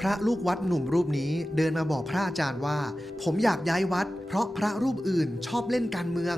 พระลูกวัดหนุ่มรูปนี้เดินมาบอกพระอาจารย์ว่า ผมอยากย้ายวัด เพราะพระรูปอื่นชอบเล่นการเมือง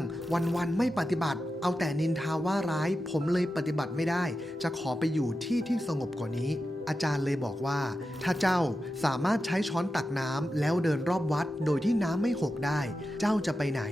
วันๆไม่ปฏิบัติ เอาแต่นินทาว่าร้าย ผมเลยปฏิบัติไม่ได้ จะขอไปอยู่ที่ที่สงบกว่านี้ อาจารย์เลยบอกว่า ถ้าเจ้าสามารถใช้ช้อนตักน้ำแล้วเดินรอบวัด โดยที่น้ำไม่หกได้ เจ้าจะไปไหน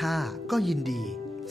ข้าก็ยินดี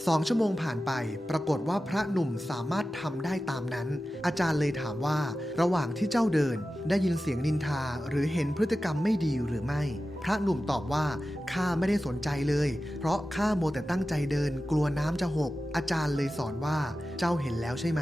สองชั่วโมงผ่านไป ปรากฏว่าพระหนุ่มสามารถทำได้ตามนั้น อาจารย์เลยถามว่า ระหว่างที่เจ้าเดิน ได้ยินเสียงนินทาหรือเห็นพฤติกรรมไม่ดีหรือไม่ พระหนุ่มตอบว่าข้าไม่ได้สนใจเลย เพราะข้าโมแต่ตั้งใจเดิน กลัวน้ำจะหก อาจารย์เลยสอนว่าเจ้าเห็นแล้วใช่ไหม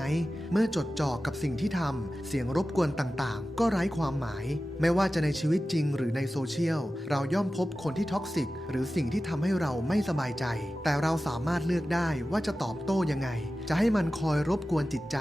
เมื่อจดจ่อกับสิ่งที่ทำเสียงรบกวนต่างๆ ก็ไร้ความหมาย ไม่ว่าจะในชีวิตจริงหรือในโซเชียล เราย่อมพบคนที่ท็อกซิก หรือสิ่งที่ทำให้เราไม่สบายใจ แต่เราสามารถเลือกได้ว่าจะตอบโต้ยังไง จะให้มันคอยรบกวนจิตใจ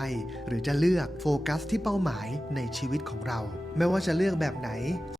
หรือจะเลือกโฟกัสที่เป้าหมายในชีวิตของเราไม่ว่าจะเลือกแบบไหน